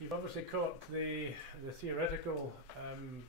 You've obviously caught the, the theoretical um,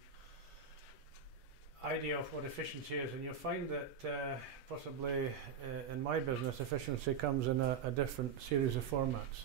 idea of what efficiency is, and you'll find that uh, possibly uh, in my business, efficiency comes in a, a different series of formats.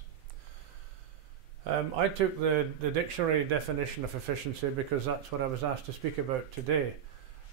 Um, I took the, the dictionary definition of efficiency because that's what I was asked to speak about today.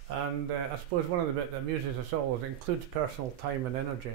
And uh, I suppose one of the bits that amuses us all is it includes personal time and energy.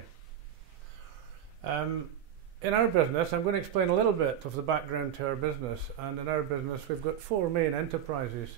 Um, in our business, I'm going to explain a little bit of the background to our business. And in our business, we've got four main enterprises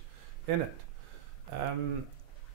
in it. Um,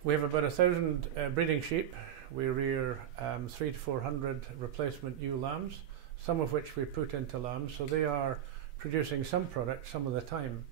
we have about a thousand uh, breeding sheep. We rear um, three to four hundred replacement ewe lambs, some of which we put into lambs. So they are producing some product some of the time.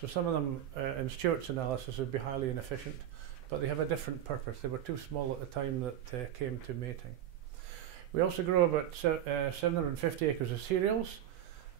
So some of them, uh, in Stuart's analysis, would be highly inefficient, but they have a different purpose. They were too small at the time that uh, came to mating. We also grow about uh, 750 acres of cereals,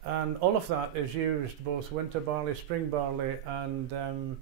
and all of that is used both winter barley, spring barley, and um,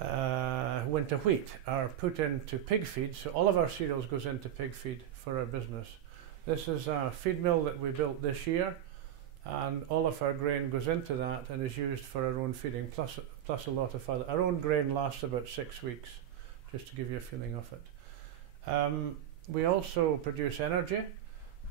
uh, winter wheat are put into pig feed. So all of our cereals goes into pig feed for our business. This is a feed mill that we built this year and all of our grain goes into that and is used for our own feeding, plus, plus a lot of other. Our own grain lasts about six weeks, just to give you a feeling of it. Um, we also produce energy,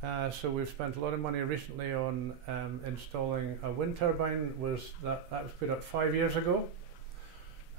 uh, so we've spent a lot of money recently on um, installing a wind turbine. Was that that was put up five years ago,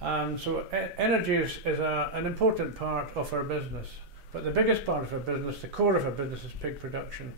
and so e energy is, is a, an important part of our business. But the biggest part of our business, the core of our business, is pig production.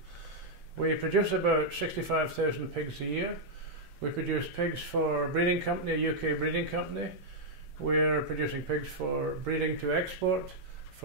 We produce about 65,000 pigs a year. We produce pigs for a breeding company, a UK breeding company. We're producing pigs for breeding to export.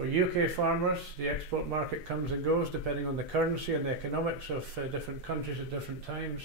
For UK farmers, the export market comes and goes depending on the currency and the economics of uh, different countries at different times.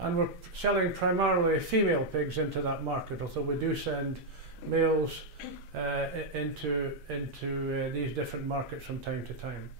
And we're selling primarily female pigs into that market, although we do send males uh, into, into uh, these different markets from time to time.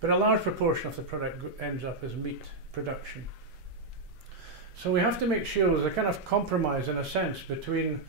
But a large proportion of the product ends up as meat production. So we have to make sure there's a kind of compromise in a sense between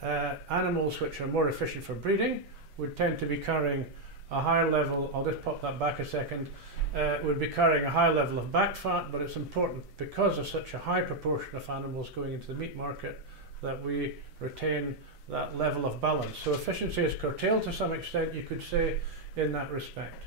uh, animals which are more efficient for breeding, would tend to be carrying a higher level, I'll just pop that back a second, uh, would be carrying a high level of back fat, but it's important because of such a high proportion of animals going into the meat market that we retain that level of balance. So efficiency is curtailed to some extent, you could say, in that respect.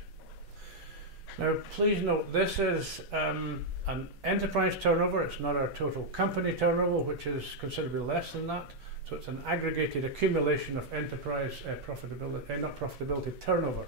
Now, please note this is um, an enterprise turnover. It's not our total company turnover, which is considerably less than that. So it's an aggregated accumulation of enterprise uh, profitability, uh, not profitability, turnover.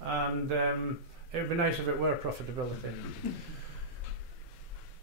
And um, it would be nice if it were profitability.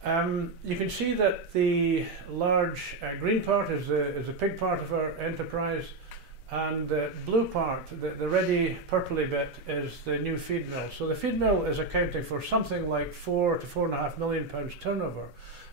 um, you can see that the large uh, green part is a, is a big part of our enterprise. And the blue part, the, the ready purpley bit, is the new feed mill. So the feed mill is accounting for something like four to four and a half million pounds turnover.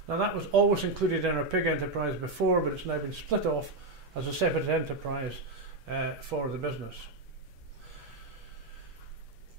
Now that was always included in our pig enterprise before, but it's now been split off as a separate enterprise uh, for the business.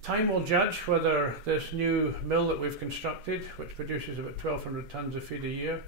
Time will judge whether this new mill that we've constructed, which produces about 1,200 tonnes of feed a year,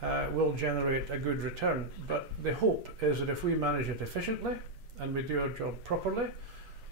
uh, will generate a good return. But the hope is that if we manage it efficiently and we do our job properly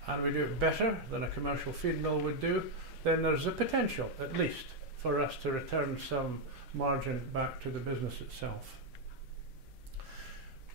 and we do it better than a commercial feed mill would do, then there's a potential, at least, for us to return some margin back to the business itself.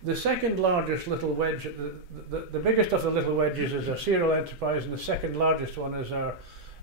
The second largest little wedge, the, the, the biggest of the little wedges is our cereal enterprise, and the second largest one is our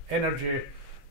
energy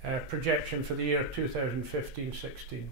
uh, projection for the year 2015 16.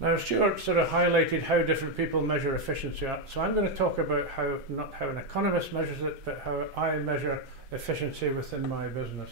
Now, Stuart sort of highlighted how different people measure efficiency. So I'm going to talk about how, not how an economist measures it, but how I measure efficiency within my business.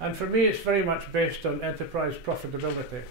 And for me, it's very much based on enterprise profitability.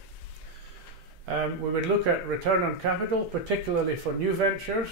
Um, we would look at return on capital, particularly for new ventures,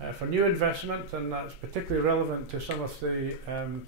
uh, for new investment, and that's particularly relevant to some of the um,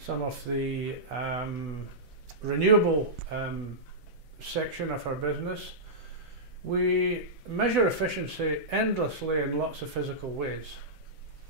some of the um, renewable um, section of our business. We measure efficiency endlessly in lots of physical ways.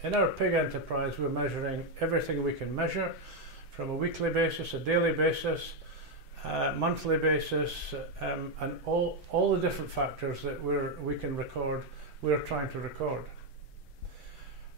In our pig enterprise, we're measuring everything we can measure from a weekly basis, a daily basis, uh, monthly basis, um, and all, all the different factors that we're, we can record, we're trying to record.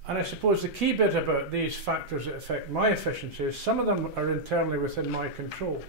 And I suppose the key bit about these factors that affect my efficiency is some of them are internally within my control.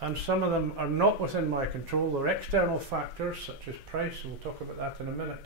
and some of them are not within my control. They're external factors such as price, and we'll talk about that in a minute.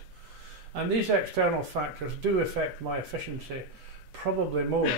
And these external factors do affect my efficiency probably more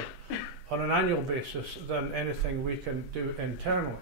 on an annual basis than anything we can do internally.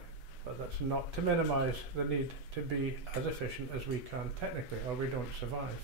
But that's not to minimise the need to be as efficient as we can technically, or we don't survive.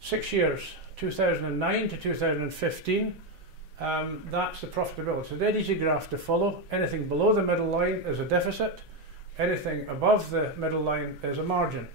Six years, 2009 to 2015, um, that's the profitability. A dead easy graph to follow. Anything below the middle line is a deficit. Anything above the middle line is a margin.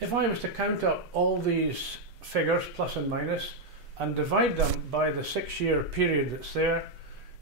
If I was to count up all these figures, plus and minus, and divide them by the six year period that's there,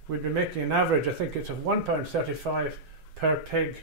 we'd be making an average, I think it's of £1.35 per pig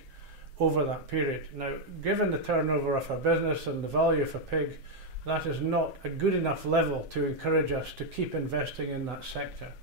over that period. Now, given the turnover of a business and the value of a pig, that is not a good enough level to encourage us to keep investing in that sector.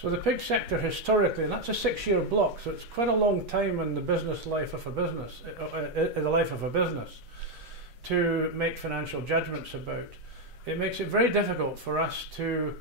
So the pig sector historically, and that's a six-year block, so it's quite a long time in the business life of a business, uh, uh, in the life of a business, to make financial judgments about. It makes it very difficult for us to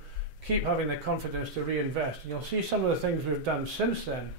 keep having the confidence to reinvest. And you'll see some of the things we've done since then,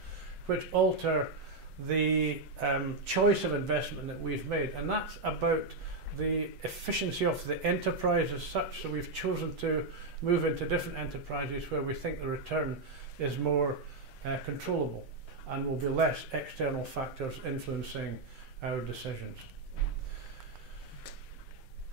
which alter the um, choice of investment that we've made, and that's about the efficiency of the enterprise as such. So we've chosen to move into different enterprises where we think the return is more uh, controllable and will be less external factors influencing our decisions.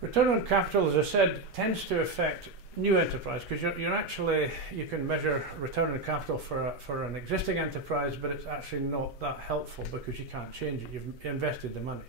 Return on capital, as I said, tends to affect new enterprise because you're, you're actually you can measure return on capital for a, for an existing enterprise, but it's actually not that helpful because you can't change it. You've invested the money.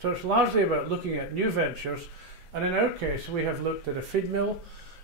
So it's largely about looking at new ventures. And in our case, we have looked at a feed mill.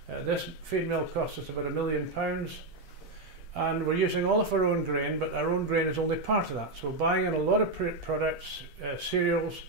Uh, this feed mill costs us about a million pounds. And we're using all of our own grain, but our own grain is only part of that. So we're buying in a lot of products, uh, cereals,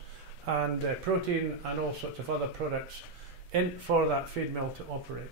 and uh, protein, and all sorts of other products in for that feed mill to operate.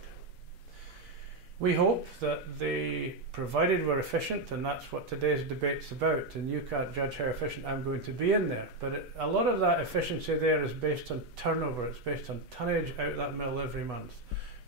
We hope that the, provided we're efficient, and that's what today's debate's about, and you can't judge how efficient I'm going to be in there, but it, a lot of that efficiency there is based on turnover, it's based on tonnage out that mill every month.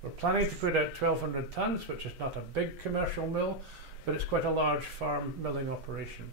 We're planning to put out 1,200 tonnes, which is not a big commercial mill, but it's quite a large farm milling operation.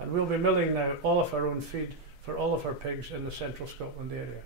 And we'll be milling now all of our own feed for all of our pigs in the central Scotland area.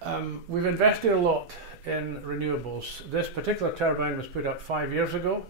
Um, we've invested a lot in renewables. This particular turbine was put up five years ago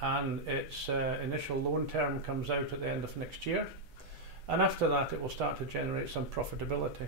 and its uh, initial loan term comes out at the end of next year. And after that, it will start to generate some profitability.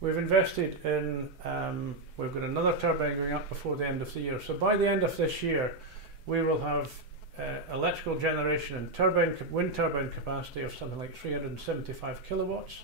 We've invested in, um, we've got another turbine going up before the end of the year. So by the end of this year, we will have uh, electrical generation and turbine wind turbine capacity of something like 375 kilowatts.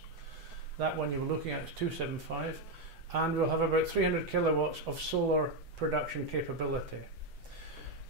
That one you were looking at is 275 and we'll have about 300 kilowatts of solar production capability.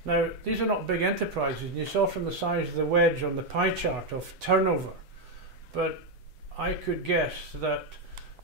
Now, these are not big enterprises, and you saw from the size of the wedge on the pie chart of turnover, but I could guess that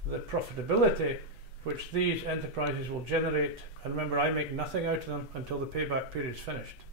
the profitability which these enterprises will generate, and remember I make nothing out of them until the payback period is finished,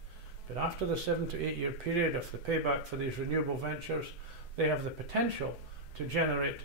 but after the seven to eight year period of the payback for these renewable ventures, they have the potential to generate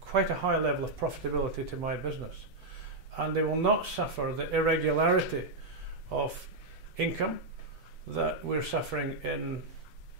quite a high level of profitability to my business. And they will not suffer the irregularity of income that we're suffering in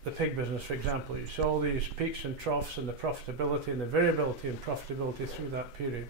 the pig business, for example. You saw these peaks and troughs in the profitability and the variability in profitability through that period.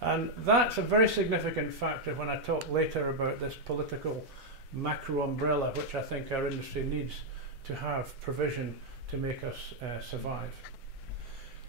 And that's a very significant factor when I talk later about this political macro umbrella, which I think our industry needs to have provision to make us uh, survive.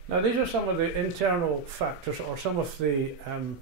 Now, these are some of the internal factors or some of the um,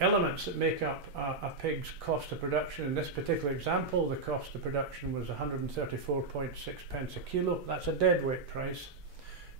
elements that make up a, a, pig's cost of production. In this particular example, the cost of production was 134.6 pence a kilo. That's a deadweight price.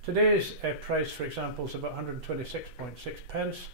Today's uh, price, for example, is about 126.6 pence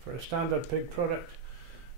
for a standard pig product.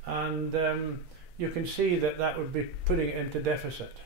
And um, you can see that that would be putting it into deficit.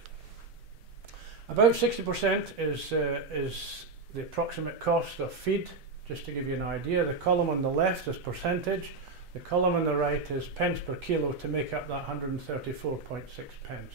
About 60% is, uh, is the approximate cost of feed, just to give you an idea. The column on the left is percentage, the column on the right is pence per kilo to make up that 134.6 pence.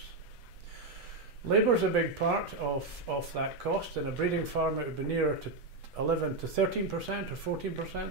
Labour is a big part of, of that cost. In a breeding farm, it would be nearer to 11 to 13% or 14%.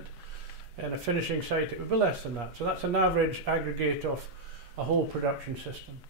In a finishing site, it would be less than that. So that's an average aggregate of a whole production system.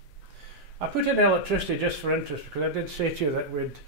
I put in electricity just for interest because I did say to you that we'd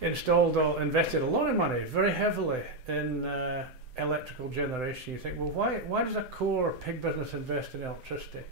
installed or invested a lot of money very heavily in uh, electrical generation. You think, well, why, why does a core pig business invest in electricity?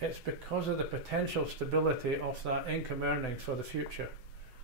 It's because of the potential stability of that income earning for the future.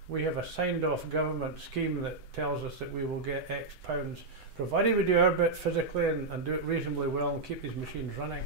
We have a signed off government scheme that tells us that we will get X pounds, provided we do our bit physically and, and do it reasonably well and keep these machines running,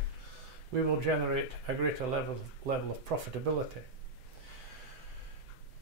we will generate a greater level, level of profitability.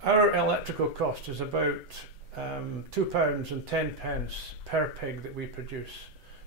Our electrical cost is about um, two pounds and ten pence per pig that we produce.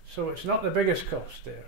So it's not the biggest cost there.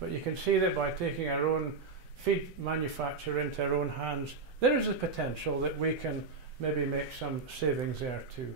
But you can see that by taking our own feed manufacture into our own hands, there is a potential that we can maybe make some savings there too.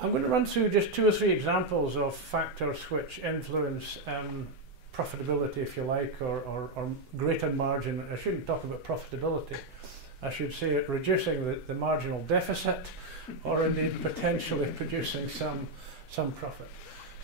I'm going to run through just two or three examples of factors which influence um, profitability, if you like, or, or, or greater margin. I shouldn't talk about profitability. I should say reducing the, the marginal deficit or indeed potentially producing some, some profit.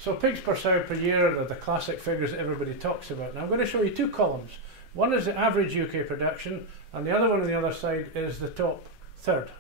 So pigs per sow per year are the classic figures that everybody talks about. Now I'm going to show you two columns. One is the average UK production and the other one on the other side is the top third.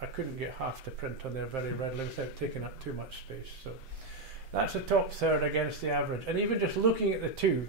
I couldn't get half to print on there very readily without taking up too much space. So that's the top third against the average. And even just looking at the two,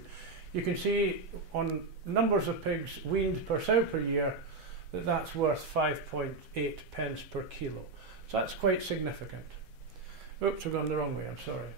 you can see on numbers of pigs weaned per sow per year, that that's worth 5.8 pence per kilo. So that's quite significant. Oops, I've gone the wrong way, I'm sorry.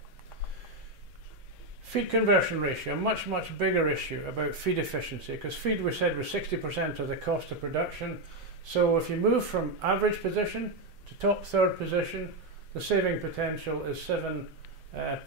Feed conversion ratio, a much, much bigger issue about feed efficiency, because feed we said was 60% of the cost of production. So if you move from average position to top third position, the saving potential is 7.2 uh,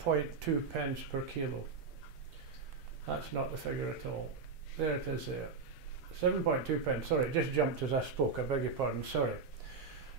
pence per kilo. That's not the figure at all. There it is there. 7.2 pence, sorry, it just jumped as I spoke, I beg your pardon, sorry.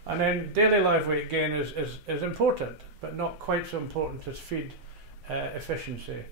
And then daily live weight gain is, is, is important, but not quite so important as feed uh, efficiency.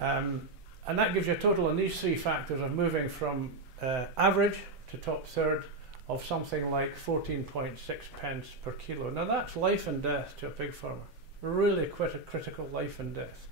Um, and that gives you a total on these three factors of moving from uh, average to top third of something like 14.6 pence per kilo. Now that's life and death to a pig farmer, really quite a critical life and death.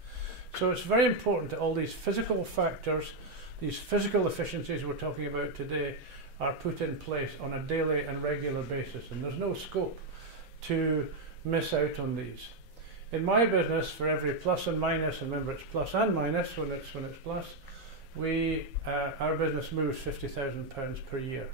So it's very important that all these physical factors these physical efficiencies we're talking about today are put in place on a daily and regular basis, and there's no scope to miss out on these. In my business, for every plus and minus, and remember it's plus and minus when it's when it's plus, we uh, our business moves fifty thousand pounds per year,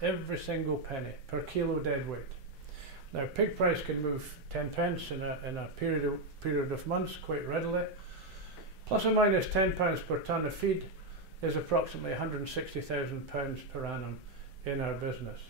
every single penny per kilo dead weight. Now, pig price can move ten pence in a in a period of, period of months quite readily. Plus or minus ten pounds per ton of feed is approximately £160,000 per annum in our business.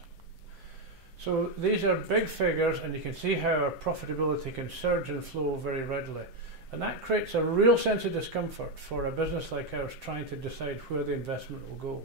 So these are big figures and you can see how our profitability can surge and flow very readily. And that creates a real sense of discomfort for a business like ours trying to decide where the investment will go.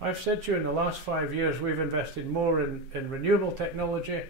I've said to you in the last five years we've invested more in, in renewable technology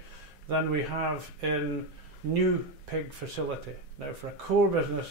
than we have in new pig facility. Now for a core business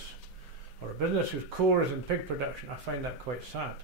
or a business whose core is in pig production, I find that quite sad.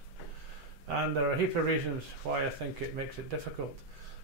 And there are a heap of reasons why I think it makes it difficult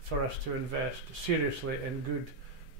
for us to invest seriously in good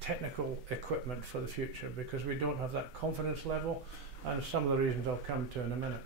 technical equipment for the future because we don't have that confidence level and some of the reasons I'll come to in a minute.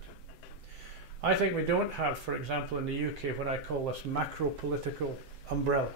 I think we don't have, for example, in the UK, what I call this macro political umbrella.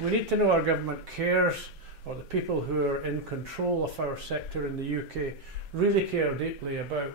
We need to know our government cares or the people who are in control of our sector in the UK really care deeply about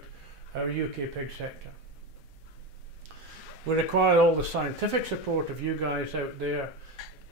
our UK pig sector. We require all the scientific support of you guys out there.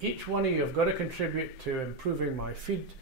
Each one of you have got to contribute to improving my feed,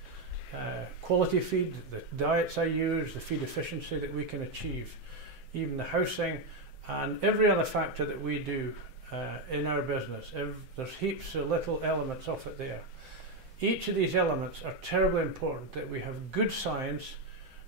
uh, quality feed, the diets I use, the feed efficiency that we can achieve, even the housing, and every other factor that we do uh, in our business. Every, there's heaps of little elements of it there. Each of these elements are terribly important that we have good science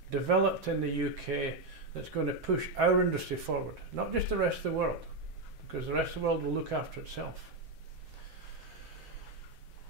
developed in the UK that's going to push our industry forward, not just the rest of the world, because the rest of the world will look after itself.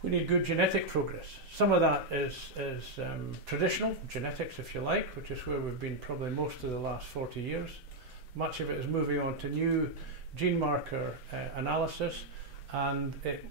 We need good genetic progress. Some of that is, is um, traditional genetics, if you like, which is where we've been probably most of the last 40 years. Much of it is moving on to new gene marker uh, analysis, and it,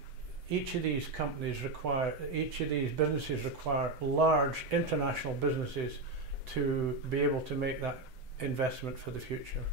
each of these companies require, each of these businesses require large international businesses to be able to make that investment for the future.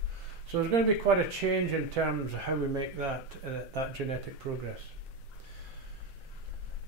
So there's going to be quite a change in terms of how we make that, uh, that genetic progress.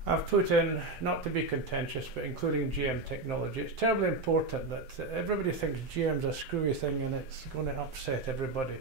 I've put in, not to be contentious, but including GM technology. It's terribly important that everybody thinks GM's a screwy thing and it's going to upset everybody.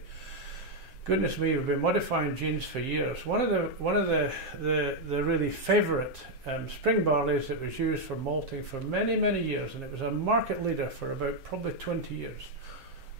Goodness me, we've been modifying genes for years. One of the one of the the, the really favourite um, spring barleys that was used for malting for many many years, and it was a market leader for about probably 20 years.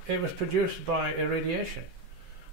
It was produced by irradiation.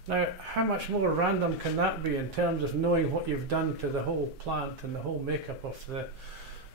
Now, how much more random can that be in terms of knowing what you've done to the whole plant and the whole makeup of the,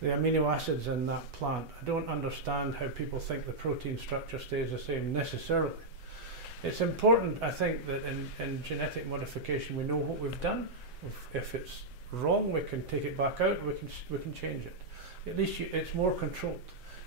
the amino acids in that plant? I don't understand how people think the protein structure stays the same necessarily. It's important, I think, that in, in genetic modification we know what we've done. If, if it's wrong, we can take it back out, we can, we can change it. At least you, it's more controlled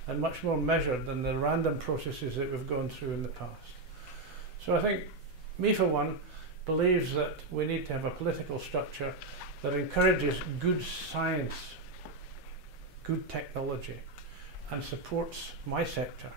and much more measured than the random processes that we've gone through in the past. So I think me, for one, believes that we need to have a political structure that encourages good science, good technology, and supports my sector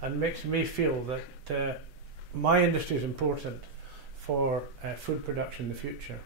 and makes me feel that uh, my industry is important for uh, food production in the future.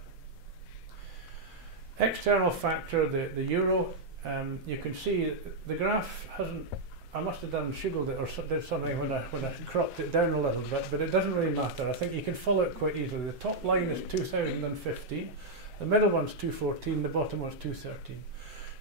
External factor, the, the euro, um, you can see the graph hasn't I must have done sugared it or so, did something when I when I cropped it down a little bit, but it doesn't really matter. I think you can follow it quite easily. The top line is 2015, the middle one's 214, the bottom one's 213.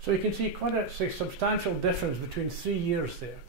So you can see quite a substantial difference between three years there.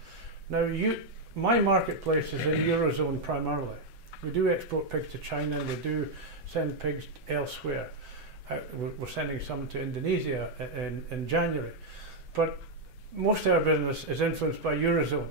Now, you, my marketplace is in Eurozone primarily. We do export pigs to China and we do send pigs elsewhere. Uh, we're, we're, sending some to Indonesia in, in January. But most of our business is influenced by Eurozone.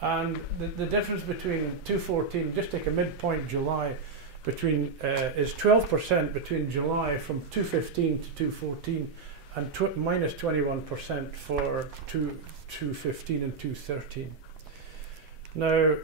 And the, the difference between 214, just take a midpoint July, between uh, is 12% between July from 215 to 214 and tw minus 21% for 2, 215 and 213. Now,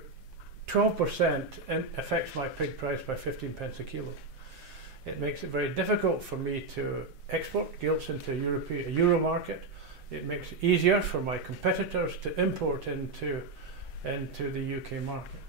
12% affects my pig price by 15 pence a kilo. It makes it very difficult for me to export gilts into a, European, a Euro market it makes it easier for my competitors to import into, into the UK market.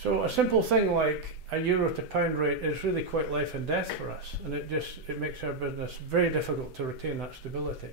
So a simple thing like a euro to pound rate is really quite life and death for us, and it just it makes our business very difficult to retain that stability.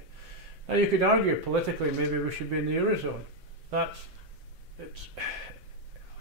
Now you could argue politically maybe we should be in the eurozone. That's it's.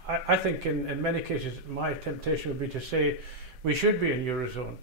I, I think in, in many cases my temptation would be to say we should be in eurozone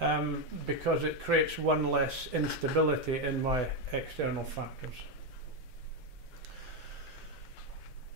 um, because it creates one less instability in my external factors.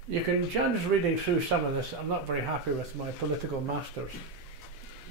You can judge reading through some of this. I'm not very happy with my political masters.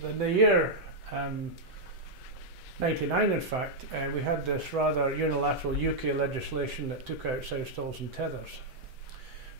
In the year um, 99, in fact, uh, we had this rather unilateral UK legislation that took out sow stalls and tethers.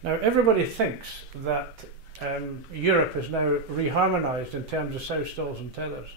Now, everybody thinks that um, Europe is now reharmonised in terms of sow stalls and tethers.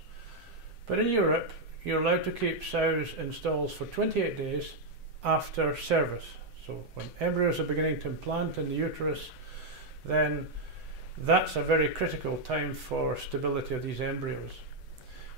But in Europe, you're allowed to keep sows in stalls for 28 days after service. So when embryos are beginning to implant in the uterus, then that's a very critical time for stability of these embryos.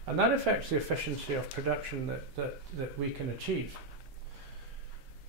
And that affects the efficiency of production that, that, that we can achieve.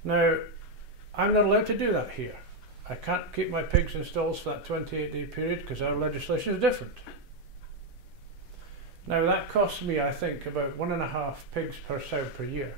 Now, I'm not allowed to do that here. I can't keep my pigs in stalls for that 28 day period because our legislation is different. Now that costs me, I think, about one and a half pigs per sow per year.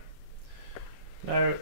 Now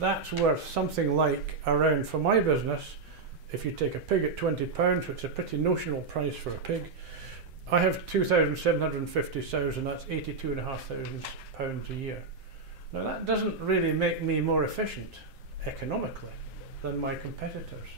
that's worth something like around, for my business, if you take a pig at £20, which is a pretty notional price for a pig, I have 2,750 sows and that's £82,500 a year. Now that doesn't really make me more efficient economically than my competitors.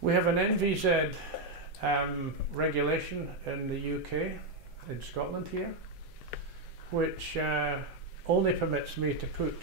We have an NVZ um, regulation in the UK, in Scotland here, which uh, only permits me to put.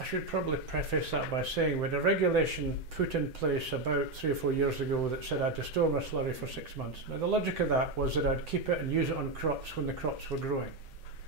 I should probably preface that by saying we had a regulation put in place about three or four years ago that said I had to store my slurry for six months. Now the logic of that was that I'd keep it and use it on crops when the crops were growing.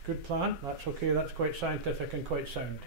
Good plan, that's okay, that's quite scientific and quite sound.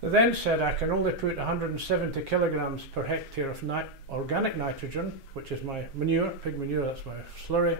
They then said I can only put 170 kilograms per hectare of ni organic nitrogen, which is my manure, pig manure, that's my slurry,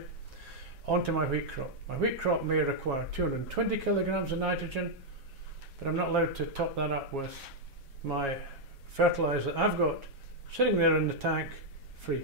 onto my wheat crop. My wheat crop may require 220 kilograms of nitrogen, but I'm not allowed to top that up with my fertilizer I've got, sitting there in the tank, free.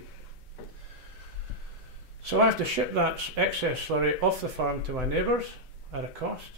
So I have to ship that excess slurry off the farm to my neighbours at a cost,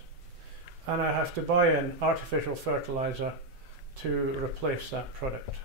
and I have to buy in artificial fertiliser to replace that product.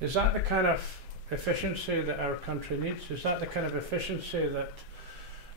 Is that the kind of efficiency that our country needs? Is that the kind of efficiency that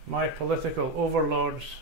my political overlords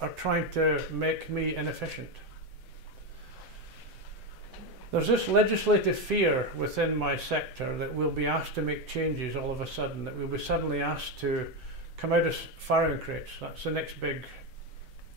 are trying to make me inefficient? There's this legislative fear within my sector that we'll be asked to make changes all of a sudden, that we'll be suddenly asked to come out of farrowing crates. That's the next big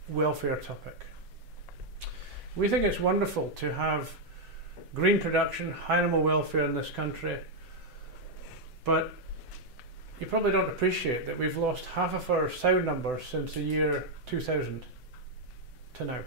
welfare topic. We think it's wonderful to have green production, high animal welfare in this country, but you probably don't appreciate that we've lost half of our sow numbers since the year 2000 to now.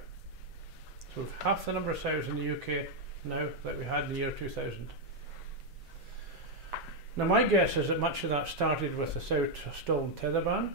So we've half the number of sows in the UK now that we had in the year 2000. Now my guess is that much of that started with the stall and tether ban.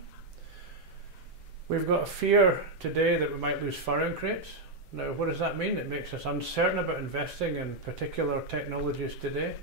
We've got a fear today that we might lose farrowing crates. Now what does that mean? It makes us uncertain about investing in particular technologies today.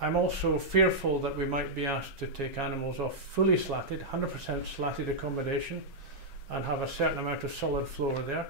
I'm also fearful that we might be asked to take animals off fully slatted, 100% slatted accommodation, and have a certain amount of solid floor there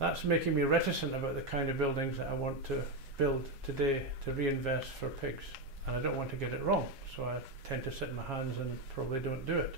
that's making me reticent about the kind of buildings that I want to build today to reinvest for pigs. And I don't want to get it wrong, so I tend to sit in my hands and probably don't do it.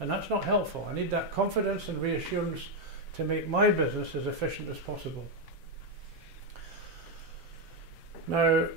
And that's not helpful. I need that confidence and reassurance to make my business as efficient as possible. Now,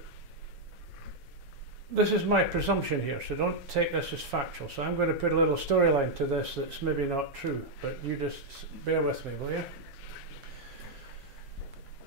this is my presumption here, so don't take this as factual. So I'm going to put a little storyline to this that's maybe not true, but you just bear with me, will you?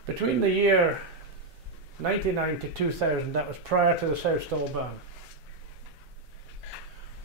Between the year 99 to 2000, that was prior to the Sow stall ban.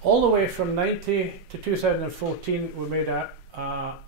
All the way from 90 to 2014, we made an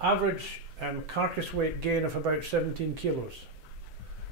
average um, carcass weight gain of about 17 kilos.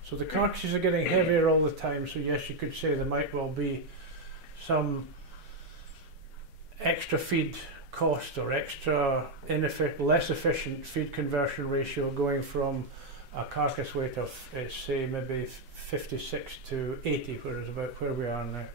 So the carcasses are getting heavier all the time, so yes, you could say there might well be some extra feed cost or extra less efficient feed conversion ratio going from a carcass weight of uh, say maybe 56 to 80 whereas about where we are now.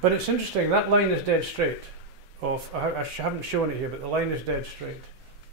But it's interesting that line is dead straight of I, I haven't shown it here but the line is dead straight.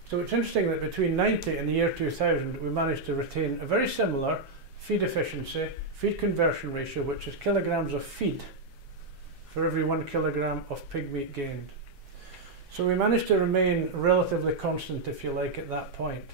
So it's interesting that between 90 and the year 2000 we managed to retain a very similar feed efficiency feed conversion ratio which is kilograms of feed for every one kilogram of pig meat gained so we managed to remain relatively constant, if you like, at that point.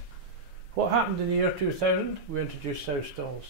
What happened in the year 2000? We introduced sow stalls.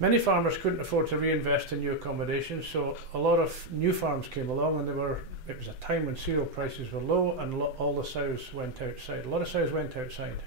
Many farmers couldn't afford to reinvest in new accommodation, so a lot of new farms came along, and there were. It was a time when cereal prices were low, and lo- all the sows went outside. A lot of sows went outside.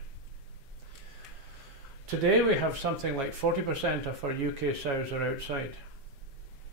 Today we have something like 40% of our UK sows are outside.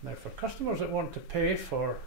Now, for customers that want to pay for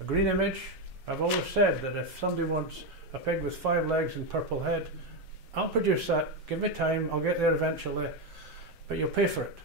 a green image, I've always said that if somebody wants a pig with five legs and purple head, I'll produce that. Give me time. I'll get there eventually, but you'll pay for it.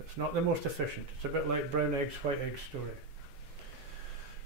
It's not the most efficient. It's a bit like brown eggs, white eggs story.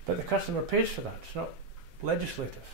But the customer pays for that. It's not legislative.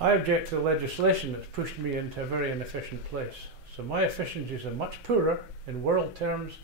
I object to the legislation that's pushed me into a very inefficient place. So my efficiencies are much poorer in world terms.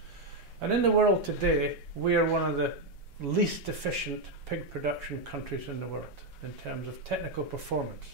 And in the world today, we are one of the least efficient pig production countries in the world in terms of technical performance.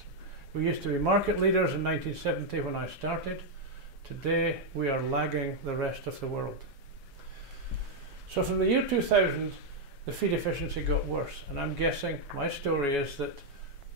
We used to be market leaders in 1970 when I started. Today we are lagging the rest of the world. So from the year 2000, the feed efficiency got worse. And I'm guessing my story is that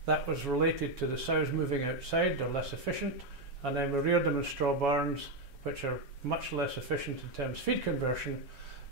that was related to the sows moving outside, they're less efficient. And then we reared them in straw barns, which are much less efficient in terms of feed conversion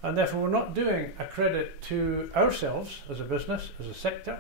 and therefore, we're not doing a credit to ourselves as a business, as a sector,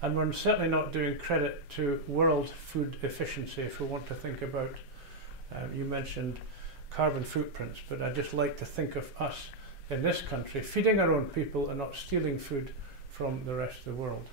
and we're certainly not doing credit to world food efficiency if we want to think about, um, you mentioned carbon footprints, but I just like to think of us in this country feeding our own people and not stealing food from the rest of the world.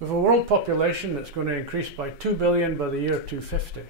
Have a world population that's going to increase by 2 billion by the year 250.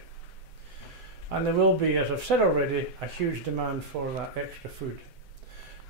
And there will be, as I've said already, a huge demand for that extra food.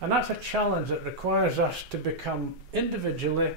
And that's a challenge that requires us to become individually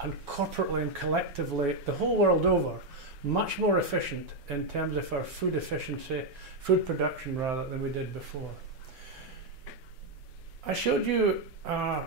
and corporately and collectively, the whole world over, much more efficient in terms of our food efficiency, food production rather, than we did before. I showed you uh,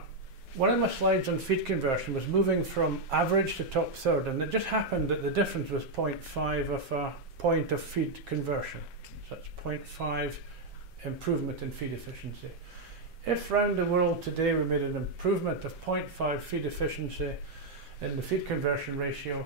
one of my slides on feed conversion was moving from average to top third, and it just happened that the difference was 0.5 of a point of feed conversion. So that's 0.5 improvement in feed efficiency. If round the world today we made an improvement of 0.5 feed efficiency in the feed conversion ratio,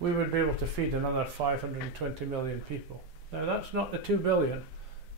we would be able to feed another 520 million people. Now that's not the 2 billion,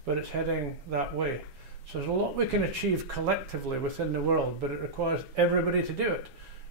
but it's heading that way. So there's a lot we can achieve collectively within the world, but it requires everybody to do it.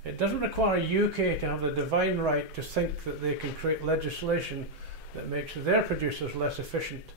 It doesn't require UK to have the divine right to think that they can create legislation that makes their producers less efficient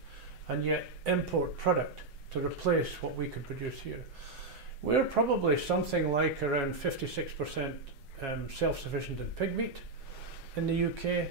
and yet import product to replace what we could produce here. We're probably something like around 56% um, self-sufficient in pig meat in the UK.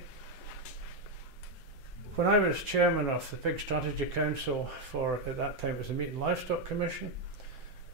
When I was chairman of the Pig Strategy Council for, at that time it was the Meat and Livestock Commission,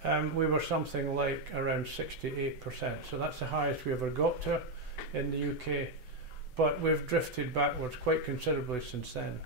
um, we were something like around 68%. So that's the highest we ever got to in the UK. But we've drifted backwards quite considerably since then.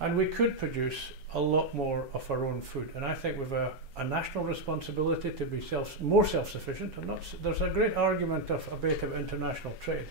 And we could produce a lot more of our own food. And I think we've a, a national responsibility to be self, more self-sufficient. And not, there's a great argument of a bit of international trade.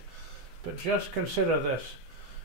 But just consider this,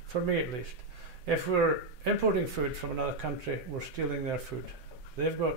for me at least. If we're importing food from another country, we're stealing their food. They've got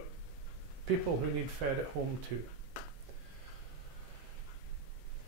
people who need fed at home too.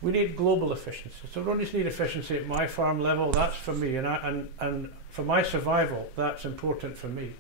We need global efficiency. So we don't just need efficiency at my farm level, that's for me, and, I, and, and for my survival, that's important for me.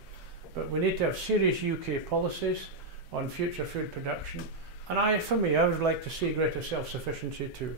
But we need to have serious UK policies on future food production. And I, for me, I would like to see greater self-sufficiency too.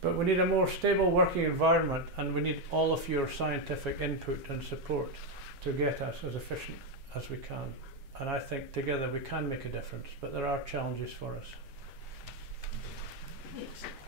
But we need a more stable working environment and we need all of your scientific input and support to get us as efficient as we can. And I think together we can make a difference, but there are challenges for us. Thanks.